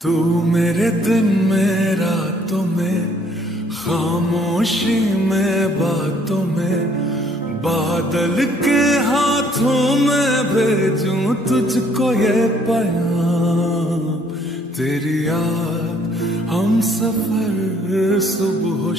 तू मेरे दिन में, रातों में, खामोशी में, बातों में, बादल के हाथों में भेजूं तुझको ये पयाम तेरी याद हम सफ़र सुबह